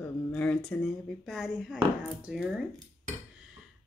Good morning, everybody. How y'all doing?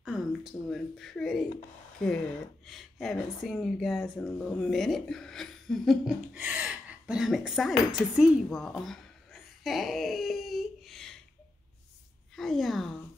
I'm doing pretty good. Haven't seen you guys in a little minute, but I'm excited to see you all. Hey, how y'all?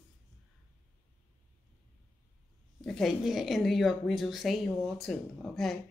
Okay, yeah, in New York we do say you all too, okay?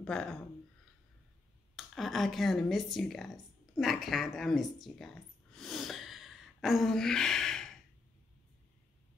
But um, I, I kind of missed you guys. Not kind of, I missed you guys. Um,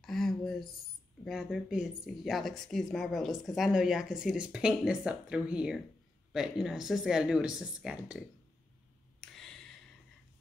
I was rather busy. Y'all excuse my rollers because I know y'all can see this paintness up through here. But, you know, sister got to do what a sister got to do.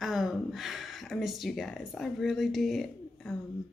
Um, I missed you guys. I really did. Um,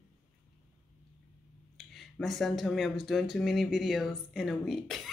my son told me I was doing too many videos in a week.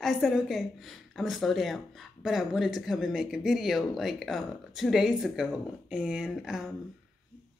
I said, okay, I'm gonna slow down. But I wanted to come and make a video like uh, two days ago, and um,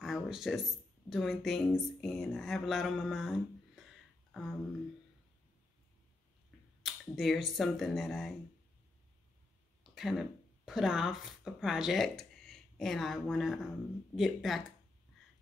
I was just doing things, and I have a lot on my mind. Um, there's something that I kind of put off a project, and I want to um, get back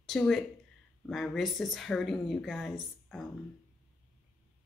to it. My wrist is hurting, you guys. Um,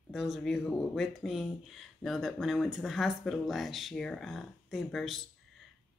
those of you who were with me know that when I went to the hospital last year, uh, they burst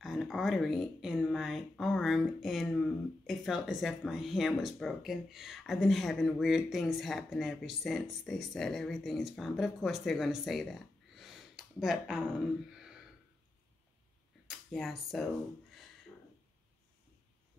an artery in my arm and it felt as if my hand was broken. I've been having weird things happen ever since. They said everything is fine, but of course they're going to say that. But um yeah, so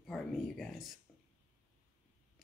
pardon me you guys.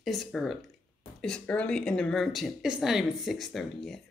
It's early. It's early in the merchant. It's not even 6:30 yet.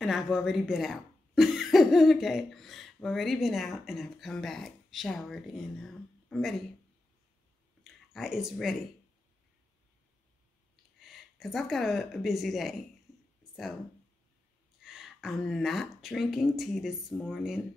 And I've already been out. okay. I've already been out and I've come back, showered, and um, I'm ready. I is ready. Because I've got a, a busy day. So I'm not drinking tea this morning.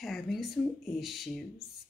Having some issues.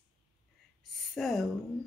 So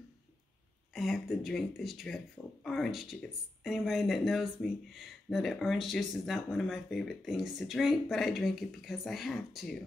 I have to drink this dreadful orange juice. Anybody that knows me know that orange juice is not one of my favorite things to drink, but I drink it because I have to.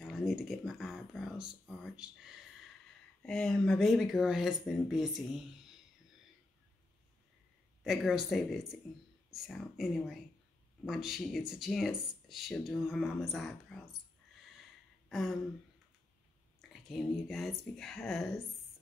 Y'all, I need to get my eyebrows arched. And my baby girl has been busy. That girl stay busy. So anyway, once she gets a chance, she'll do her mama's eyebrows. Um, came to you guys because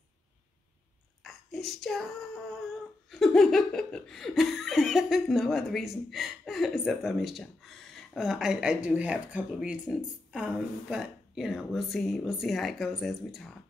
I missed y'all. no other reason except I missed y'all. Uh, I, I do have a couple of reasons, um, but you know we'll see we'll see how it goes as we talk.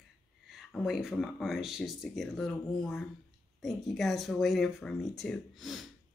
I'm waiting for my orange juice to get a little warm. Thank you guys for waiting for me too.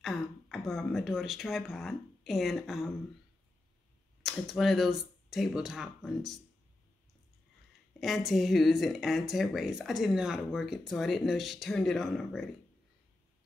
Um, I bought my daughter's tripod, and um, it's one of those tabletop ones anti-who's and anti-rays. I didn't know how to work it, so I didn't know she turned it on already.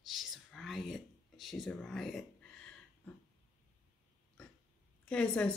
She's a riot. She's a riot. Okay, so.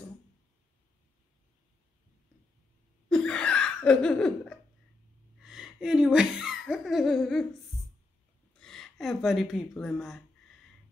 anyway, have funny people in my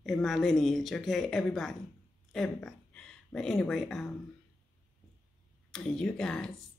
in my lineage, okay? Everybody. Everybody. But anyway, um you guys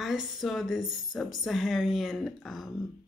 I saw this sub-Saharan um,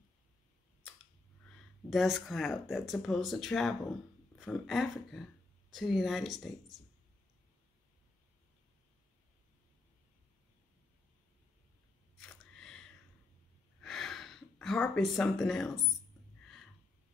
dust cloud that's supposed to travel from Africa to the United States. HAARP is something else.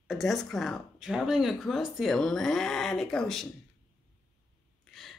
A dust cloud traveling across the Atlantic Ocean,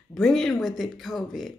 bringing with it COVID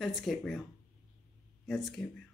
Let's get real. Let's get real.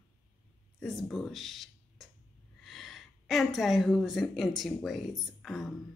This is bullshit. Anti-who's and anti-ways. Um,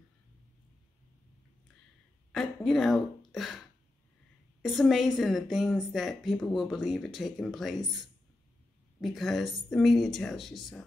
I, you know, it's amazing the things that people will believe are taking place because the media tells you so.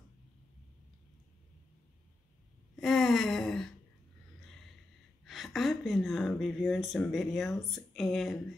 Uh, I've been uh, reviewing some videos and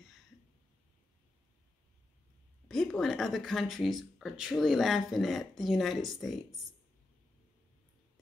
people in other countries are truly laughing at the United States.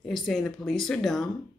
They're saying the police are dumb.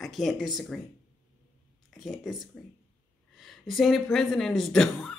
I can't disagree. I can't disagree. They're saying the president is dumb.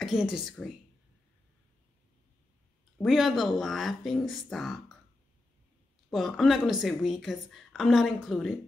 I can't disagree. We are the laughing stock. Well, I'm not going to say we because I'm not included.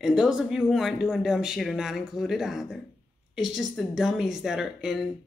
And those of you who aren't doing dumb shit are not included either. It's just the dummies that are in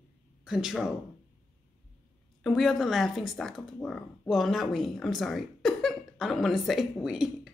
control. And we are the laughing stock of the world. Well, not we. I'm sorry. I don't want to say we.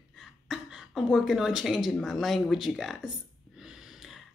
I'm working on changing my language, you guys.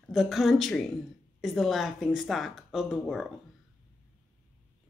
The country is the laughing stock of the world.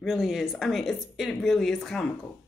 Really is. I mean, it's it really is comical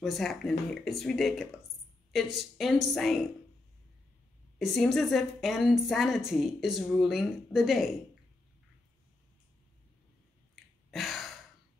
what's happening here. It's ridiculous. It's insane. It seems as if insanity is ruling the day.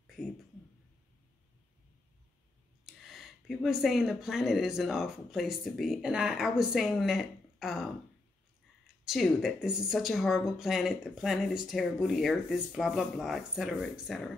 People. People are saying the planet is an awful place to be. And I, I was saying that um, too, that this is such a horrible planet. The planet is terrible. The earth is blah, blah, blah, etc., etc.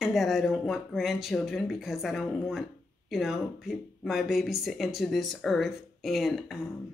And that I don't want grandchildren because I don't want, you know, my babies to enter this earth and um,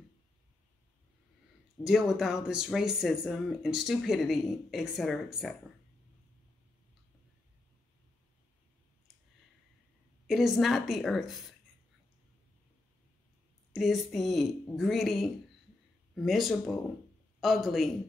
deal with all this racism and stupidity, etc., etc. It is not the earth. It is the greedy, miserable, ugly,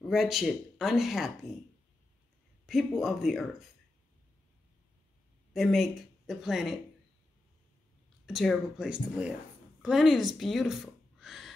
wretched, unhappy people of the earth. They make the planet a terrible place to live. Planet is beautiful.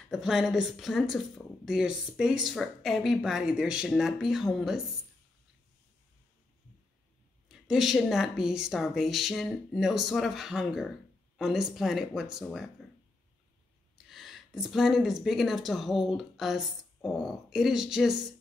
The planet is plentiful. There's space for everybody. There should not be homeless. There should not be starvation, no sort of hunger on this planet whatsoever. This planet is big enough to hold us all. It is just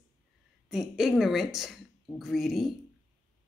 the ignorant, greedy,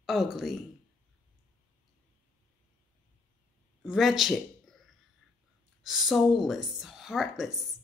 ugly, wretched, soulless, heartless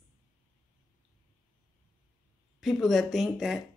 people that think that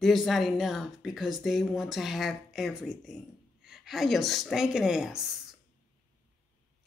there's not enough because they want to have everything. How your stinking ass.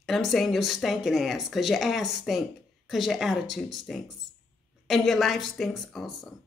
And I'm saying your stinking ass because your ass stink because your attitude stinks. And your life stinks also.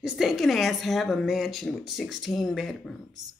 Your stinking ass have a mansion with 16 bedrooms.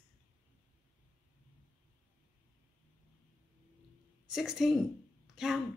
16. Count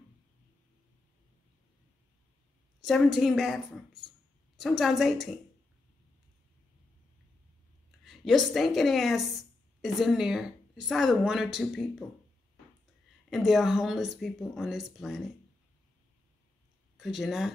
17 bathrooms. Sometimes 18. Your stinking ass is in there. It's either one or two people. And there are homeless people on this planet. Could you not?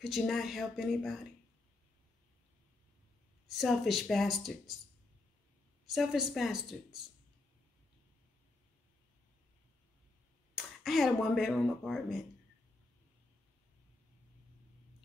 Could you not help anybody? Selfish bastards. Selfish bastards. I had a one bedroom apartment.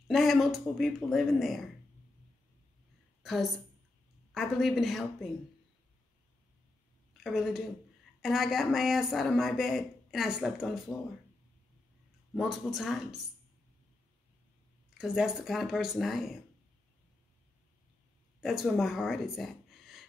And I had multiple people living there because I believe in helping. I really do. And I got my ass out of my bed and I slept on the floor multiple times because that's the kind of person I am. That's where my heart is at.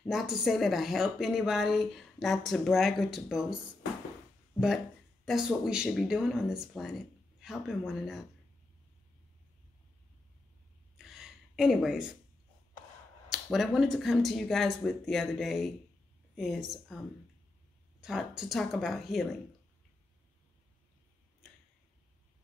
Not to say that I help anybody, not to brag or to boast, but that's what we should be doing on this planet, helping one another. Anyways, what I wanted to come to you guys with the other day is um, to talk about healing.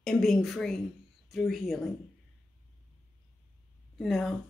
And being free through healing. You know,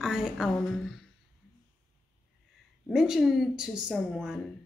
I um, mentioned to someone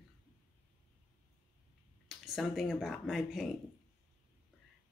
something about my pain,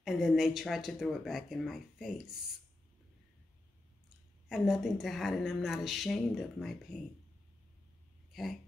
and then they tried to throw it back in my face have nothing to hide and I'm not ashamed of my pain. Okay?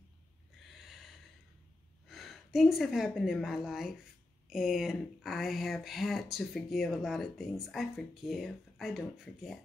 Things have happened in my life and I have had to forgive a lot of things. I forgive, I don't forget.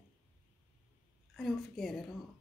I don't forget at all.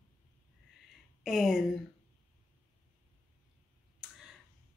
And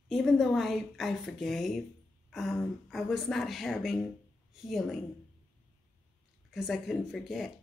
even though I, I forgave, um, I was not having healing because I couldn't forget.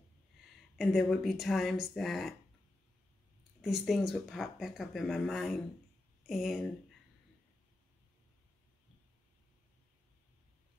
And there would be times that these things would pop back up in my mind and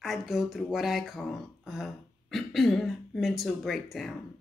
I'd go through what I call a mental breakdown.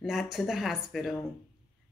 Not to the hospital.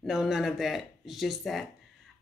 No, none of that. It's just that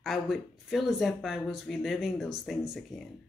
I would feel as if I was reliving those things again.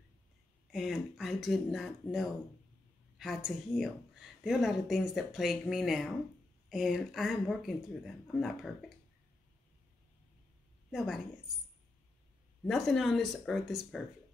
And I did not know how to heal. There are a lot of things that plague me now, and I'm working through them. I'm not perfect. Nobody is. Nothing on this earth is perfect.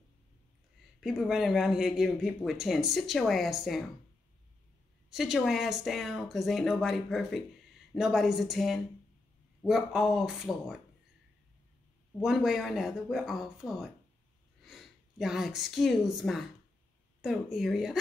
People running around here giving people a 10. Sit your ass down. Sit your ass down because ain't nobody perfect. Nobody's a 10. We're all flawed. One way or another, we're all flawed. Y'all excuse my throat area.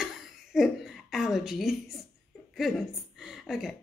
Allergies. Goodness. Okay.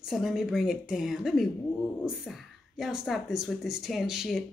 So let me bring it down. Let me. Y'all stop this with this 10 shit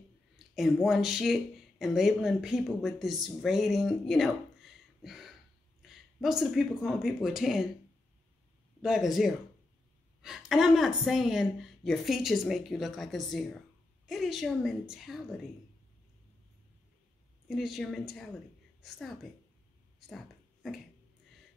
and one shit and labeling people with this rating. You know, most of the people calling people a 10 like a zero. And I'm not saying your features make you look like a zero. It is your mentality. It is your mentality. Stop it. Stop it. Okay.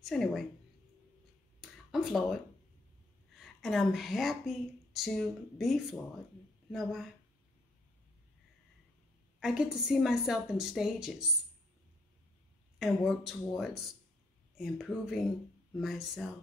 So anyway, I'm flawed. And I'm happy to be flawed. Know why? I get to see myself in stages and work towards improving myself.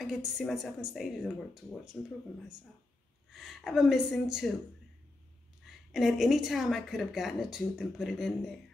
I get to see myself in stages and work towards improving myself. I have a missing tooth. And at any time, I could have gotten a tooth and put it in there.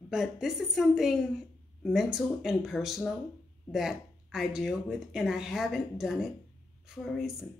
But this is something mental and personal that I deal with, and I haven't done it for a reason.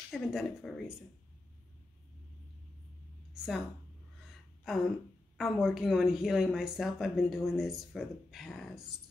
I haven't done it for a reason. So, um, I'm working on healing myself. I've been doing this for the past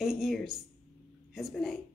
eight years. Has been eight.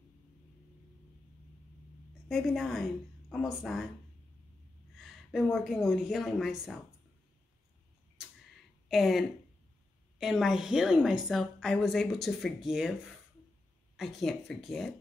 Maybe nine, almost nine. Been working on healing myself. And in my healing myself, I was able to forgive. I can't forget.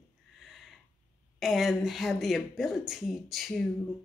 And have the ability to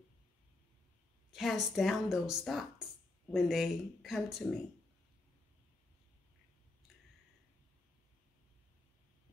cast down those thoughts when they come to me.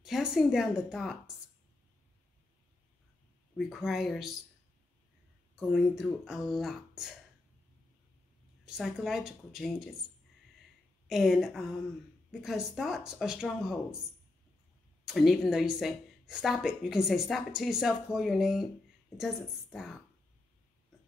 Casting down the thoughts requires going through a lot psychological changes. And um, because thoughts are strongholds. And even though you say, stop it, you can say, stop it to yourself, call your name. It doesn't stop.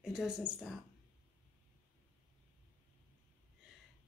It doesn't stop.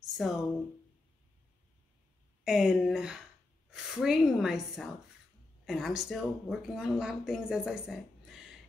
So, and freeing myself, and I'm still working on a lot of things, as I said,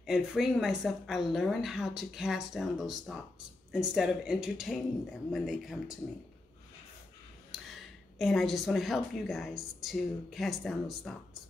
and freeing myself, I learned how to cast down those thoughts instead of entertaining them when they come to me. And I just want to help you guys to cast down those thoughts.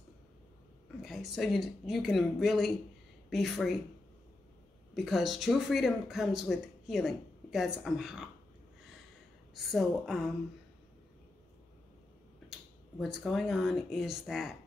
Okay, so you you can really be free because true freedom comes with healing. Guys, I'm hot. So um, what's going on is that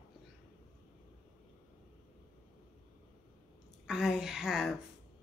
I have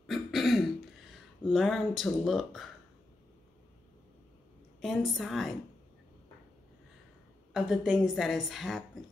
learned to look inside of the things that has happened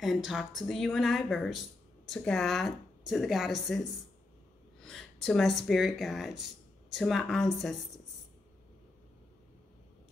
and talk to the you and I verse, to God, to the goddesses, to my spirit guides, to my ancestors,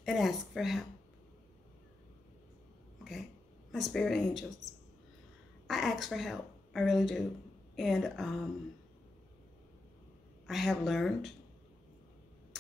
and ask for help. Okay? My spirit angels. I ask for help. I really do. And um, I have learned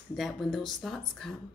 that when those thoughts come,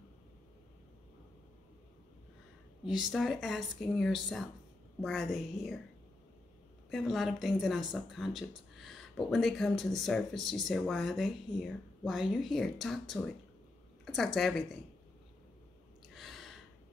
you start asking yourself, why are they here? We have a lot of things in our subconscious, but when they come to the surface, you say, why are they here? Why are you here? Talk to it. I talk to everything.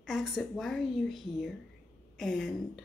Ask it, why are you here? And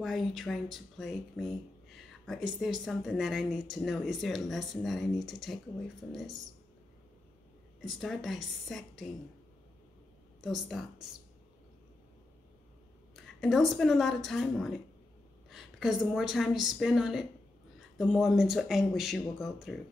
why are you trying to plague me? Or is there something that I need to know? Is there a lesson that I need to take away from this? And start dissecting those thoughts. And don't spend a lot of time on it because the more time you spend on it, the more mental anguish you will go through.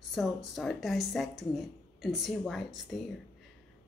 So start dissecting it and see why it's there.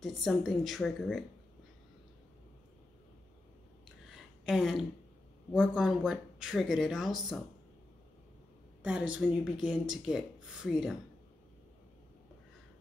Did something trigger it? And work on what triggered it also. That is when you begin to get freedom.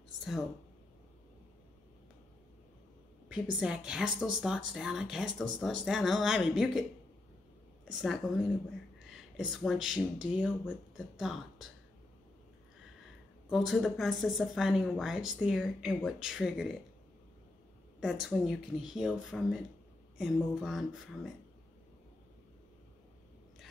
So people say, I cast those thoughts down, I cast those thoughts down, oh, I rebuke it. It's not going anywhere. It's once you deal with the thought. Go to the process of finding why it's there and what triggered it. That's when you can heal from it and move on from it.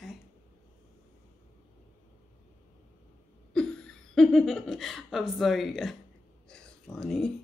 Okay? I'm sorry. Funny.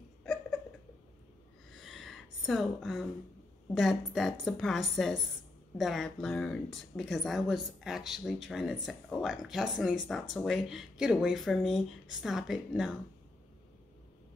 so um, that that's a process that I've learned because I was actually trying to say, oh, I'm casting these thoughts away. Get away from me. Stop it. No.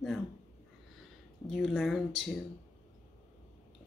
No. You learn to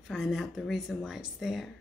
find out the reason why it's there.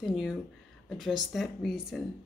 Then you address that reason.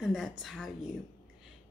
And that's how you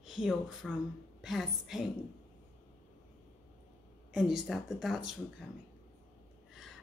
heal from past pain. And you stop the thoughts from coming.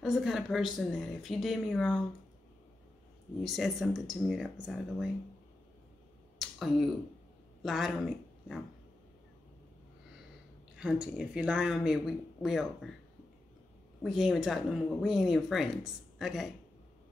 I was the kind of person that if you did me wrong, you said something to me that was out of the way, or you lied on me, no. Hunty, if you lie on me, we we over. We can't even talk no more. We ain't even friends. Okay.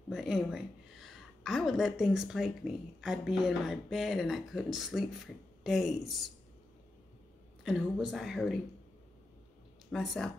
But anyway, I would let things plague me. I'd be in my bed and I couldn't sleep for days. And who was I hurting? Myself.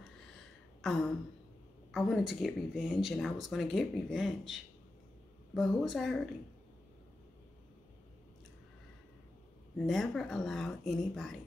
Um, I wanted to get revenge and I was going to get revenge. But who was I hurting? Never allow anybody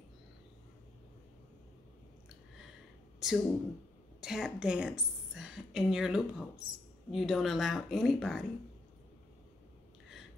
to tap dance in your loopholes. You don't allow anybody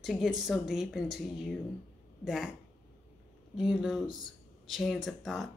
to get so deep into you that you lose chains of thought,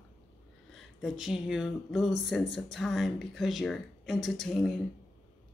that you lose sense of time because you're entertaining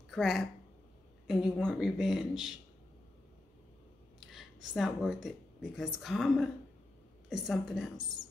crap and you want revenge, it's not worth it because karma is something else.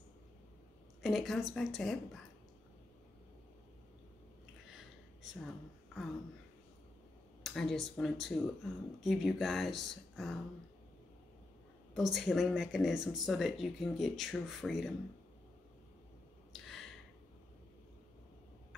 And it comes back to everybody. So, um, I just wanted to um, give you guys um, those healing mechanisms so that you can get true freedom.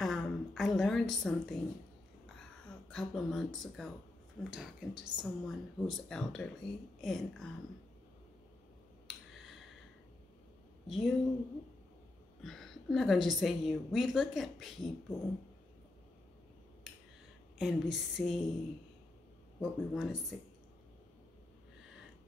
um, I learned something a couple of months ago from talking to someone who's elderly, and um, you, I'm not going to just say you, we look at people and we see what we want to see.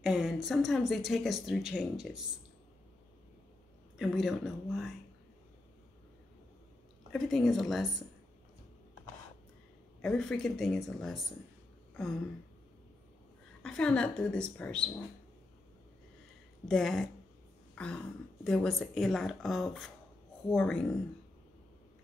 And sometimes they take us through changes, and we don't know why. Everything is a lesson. Every freaking thing is a lesson. Um, I found out through this person that um, there was a lot of whoring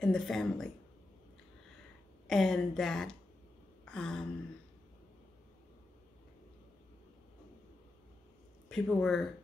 in the family, and that um, people were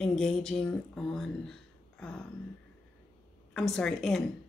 engaging on, um, I'm sorry, in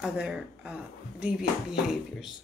other uh, deviant behaviors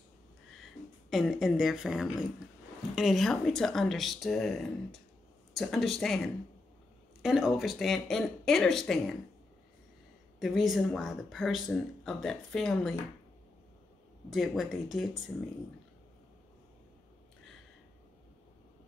in, in their family. And it helped me to understand, to understand and overstand and understand the reason why the person of that family did what they did to me.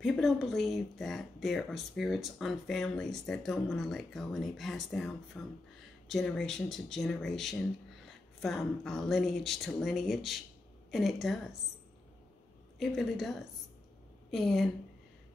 People don't believe that there are spirits on families that don't want to let go and they pass down from generation to generation from uh, lineage to lineage, and it does. It really does. And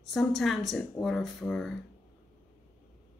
sometimes, in order for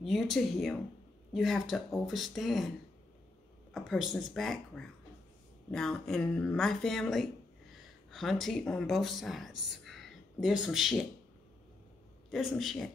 you to heal, you have to understand a person's background. Now, in my family, Hunty on both sides, there's some shit. There's some shit.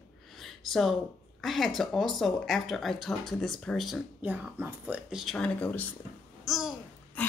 So I had to also, after I talked to this person, y'all, my foot is trying to go to sleep.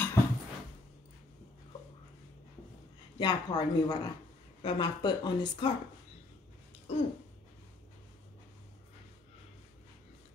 Y'all pardon me while I rub my foot on this carpet. Ooh.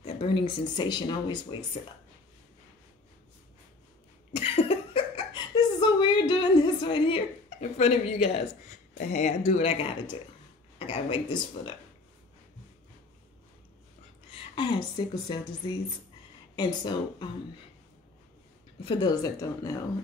That burning sensation always wakes it up. this is so weird doing this right here in front of you guys. But hey, I do what I gotta do. I gotta wake this foot up. I have sickle cell disease. And so, um, for those that don't know,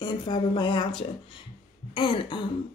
and fibromyalgia. And um,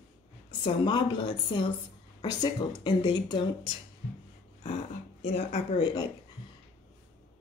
so my blood cells are sickled and they don't, uh, you know, operate like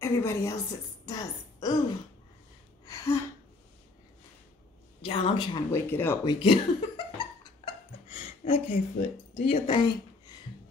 everybody else does. Ooh. Huh. Y'all, I'm trying to wake it up, wake it up. Okay, foot, do your thing.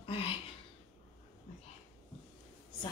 All right. Okay. So,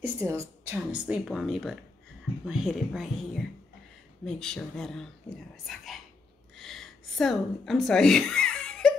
it's still trying to sleep on me, but I'm to hit it right here make sure that um, you know it's okay. So I'm sorry.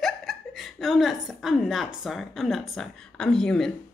no, I'm not. I'm not sorry. I'm not sorry. I'm human.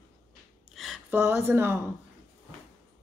Flaws and all.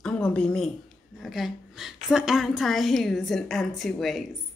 I'm gonna be me. Okay. So anti who's and anti ways.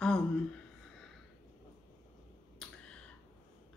Um.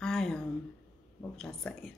I am. Um, what was I saying?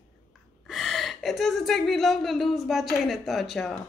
It doesn't take me long to lose my chain of thought, y'all.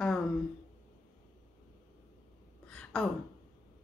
Um. Oh,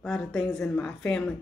a lot of things in my family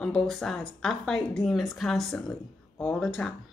on both sides. I fight demons constantly, all the time.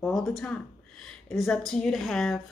All the time. It is up to you to have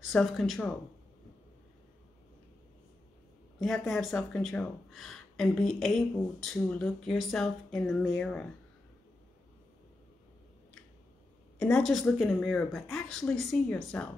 self control. You have to have self control and be able to look yourself in the mirror. And not just look in the mirror, but actually see yourself.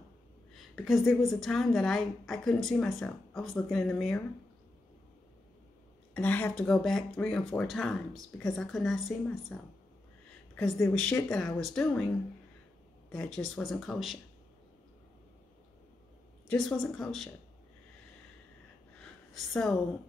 Because there was a time that I, I couldn't see myself. I was looking in the mirror and I have to go back three and four times because I could not see myself. Because there was shit that I was doing that just wasn't kosher. Just wasn't kosher. So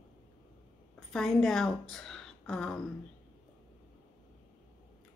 find out um,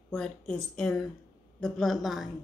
what is in the bloodline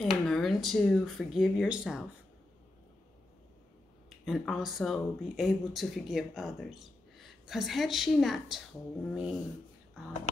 and learn to forgive yourself and also be able to forgive others. Because had she not told me um,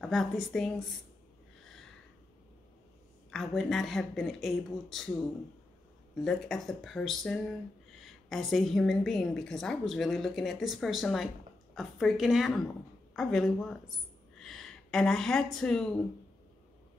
about these things, I would not have been able to look at the person as a human being because I was really looking at this person like a freaking animal. I really was. And I had to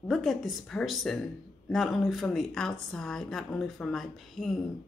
look at this person not only from the outside, not only from my pain,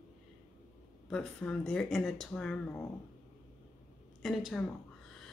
but from their inner turmoil. Inner turmoil.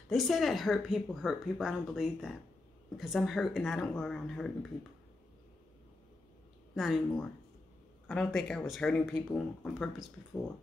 They say that hurt people hurt people. I don't believe that because I'm hurt and I don't go around hurting people. Not anymore. I don't think I was hurting people on purpose before.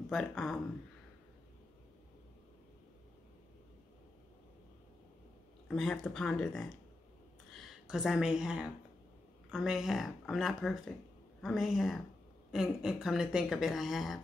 But um I'm gonna have to ponder that because I may have. I may have. I'm not perfect. I may have. And, and come to think of it, I have.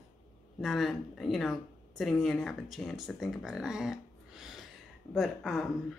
Not, a, you know, sitting here and have a chance to think about it, I have. But, um,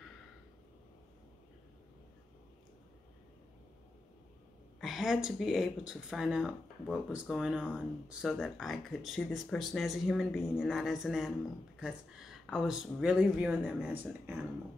I had to be able to find out what was going on so that I could see this person as a human being and not as an animal because I was really viewing them as an animal.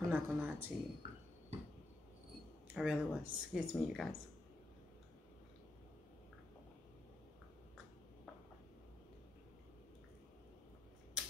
I'm not going to lie to you. I really was. Excuse me, you guys.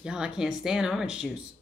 Y'all, I can't stand orange juice.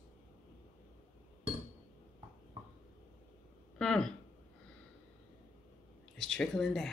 Mmm. It's trickling down.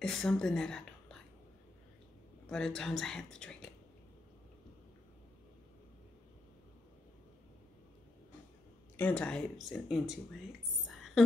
It's something that I. But at times I have to drink it. anti-hips and anti-ways.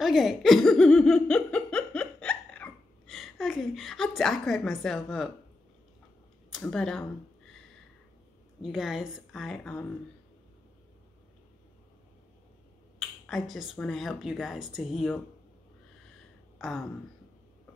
okay. okay. I, I cracked myself up. But, um, you guys, I, um, I just want to help you guys to heal um,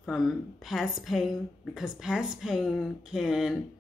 from past pain because past pain can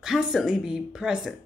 constantly be present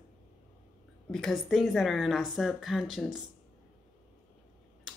because things that are in our subconscious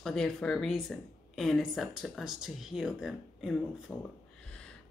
are there for a reason, and it's up to us to heal them and move forward.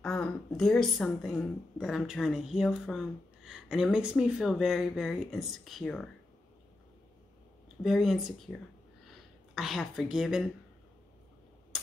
Um, there is something that I'm trying to heal from, and it makes me feel very, very insecure. Very insecure. I have forgiven.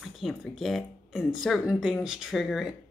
I can't forget, and certain things trigger it.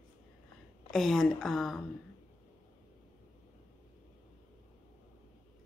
And um,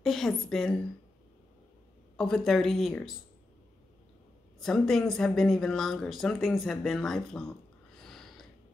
it has been over 30 years. Some things have been even longer, some things have been lifelong.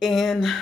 And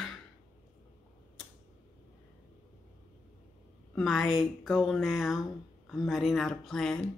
my goal now, I'm writing out a plan,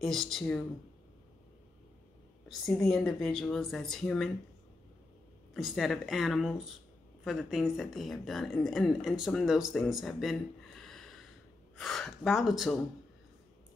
is to see the individuals as human instead of animals for the things that they have done. And, and, and some of those things have been volatile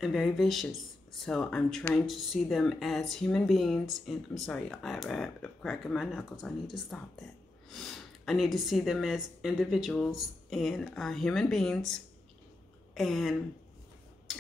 and very vicious. So I'm trying to see them as human beings. And I'm sorry, I have a my knuckles. I need to stop that. I need to see them as individuals and uh, human beings and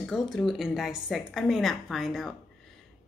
go through and dissect. I may not find out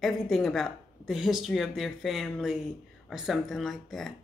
everything about the history of their family or something like that,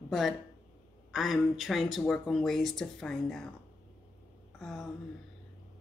but I'm trying to work on ways to find out um,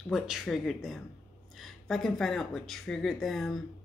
what triggered them. If I can find out what triggered them,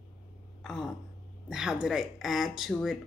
um, how did I add to it?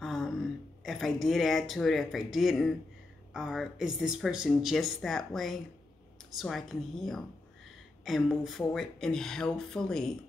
Um, if I did add to it, if I didn't, or is this person just that way? So I can heal and move forward and hopefully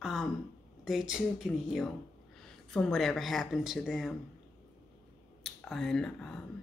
um, they too can heal from whatever happened to them. And um,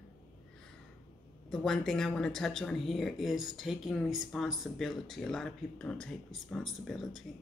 the one thing I want to touch on here is taking responsibility. A lot of people don't take responsibility.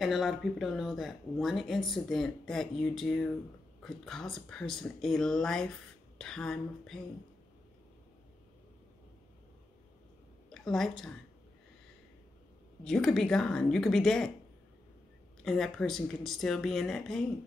And a lot of people don't know that one incident that you do could cause a person a lifetime of pain. A lifetime. You could be gone, you could be dead, and that person can still be in that pain.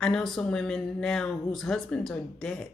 I know some women now whose husbands are dead.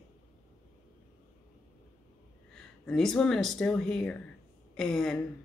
And these women are still here. And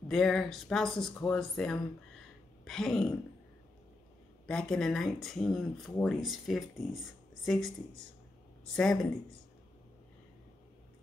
their spouses caused them pain back in the 1940s, 50s, 60s, 70s.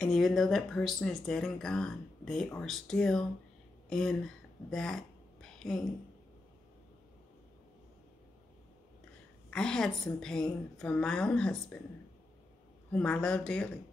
And even though that person is dead and gone, they are still in that pain. I had some pain from my own husband, whom I love dearly.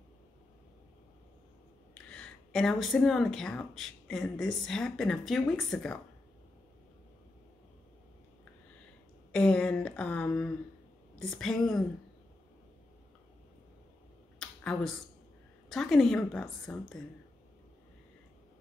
And I was sitting on the couch, and this happened a few weeks ago. And um, this pain, I was talking to him about something.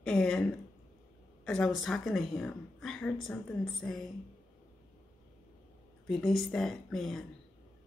And as I was talking to him, I heard something say, Release that man.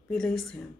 Release him.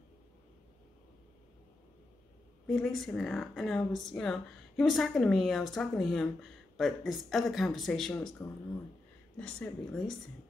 Release him. And I, and I was, you know, he was talking to me. I was talking to him. But this other conversation was going on. And I said, release him.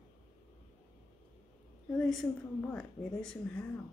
Release him from what? Release him how?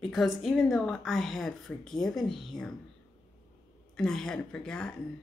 Because even though I had forgiven him and I hadn't forgotten,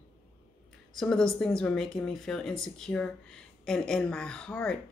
some of those things were making me feel insecure. And in my heart,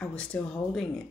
I was still holding it.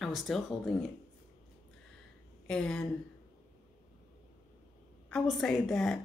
I was still holding it. And I will say that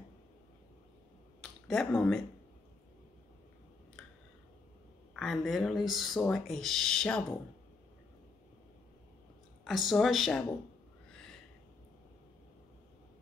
that moment, I literally saw a shovel. I saw a shovel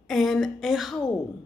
and a hole.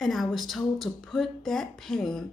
And I was told to put that pain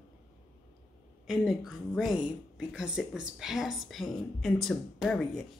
in the grave because it was past pain and to bury it.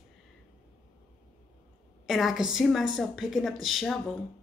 And I could see myself picking up the shovel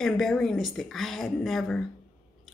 and burying this thing. I had never,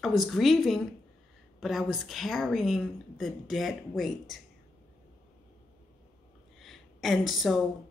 I was grieving, but I was carrying the dead weight. And so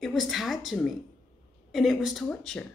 it was tied to me and it was torture.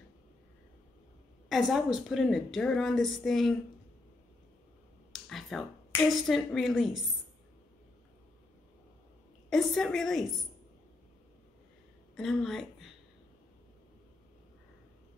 As I was putting the dirt on this thing, I felt instant release. Instant release. And I'm like,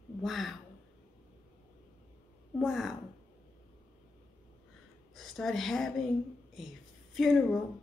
wow. Wow. Start having a funeral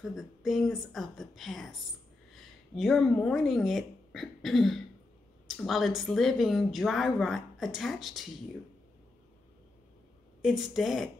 for the things of the past. You're mourning it while it's living dry rot attached to you. It's dead.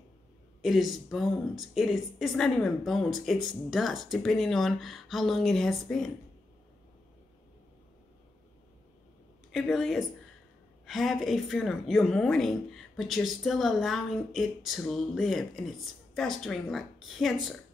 It is bones. It is it's not even bones, it's dust, depending on how long it has been. It really is. Have a funeral. You're mourning, but you're still allowing it to live and it's festering like cancer.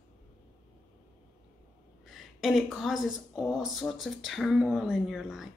And it causes all sorts of turmoil in your life.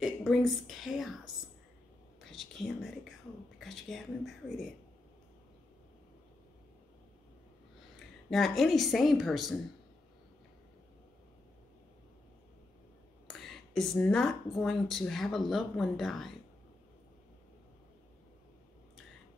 It brings chaos because you can't let it go because you haven't buried it. Now, any sane person is not going to have a loved one die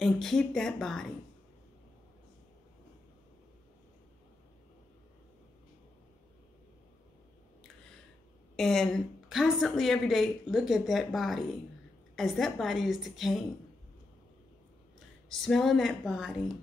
and keep that body and constantly every day look at that body as that body is decaying. Smelling that body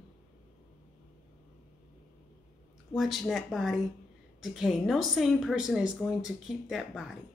watching that body decay no sane person is going to keep that body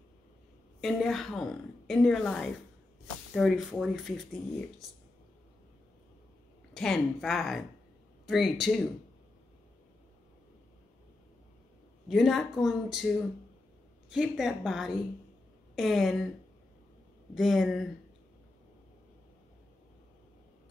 in their home, in their life, 30, 40, 50 years. 10, 5, 3, 2. You're not going to keep that body and then,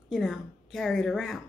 you know, carry it around.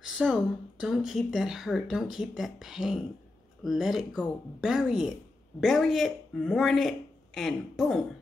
So don't keep that hurt. Don't keep that pain. Let it go. Bury it bury it, mourn it, and boom,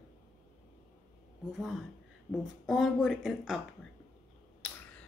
move on. Move onward and upward.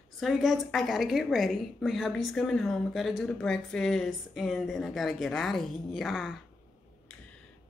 So you guys, I gotta get ready. My hubby's coming home. I gotta do the breakfast, and then I gotta get out of here.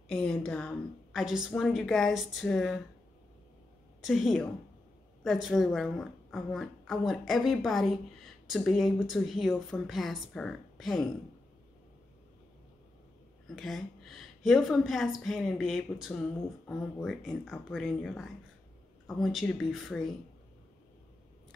And um, I just wanted you guys to to heal. That's really what I want. I want I want everybody to be able to heal from past pain. Okay? Heal from past pain and be able to move onward and upward in your life. I want you to be free.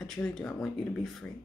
I truly do. I want you to be free.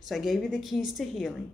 So I gave you the keys to healing.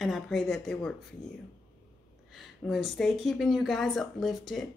And I pray that they work for you. I'm going to stay keeping you guys uplifted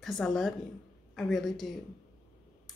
because I love you. I really do.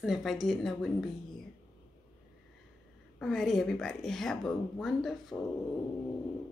And if I didn't, I wouldn't be here. Alrighty, everybody. Have a wonderful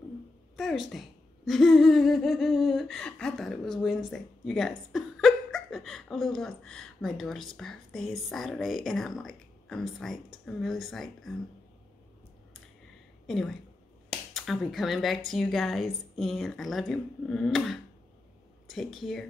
Thursday. I thought it was Wednesday. You guys, a little lost. My daughter's birthday is Saturday, and I'm like, I'm psyched. I'm really psyched. Um, anyway, I'll be coming back to you guys, and I love you. Take care,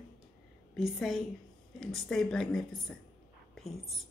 be safe, and stay magnificent. Peace.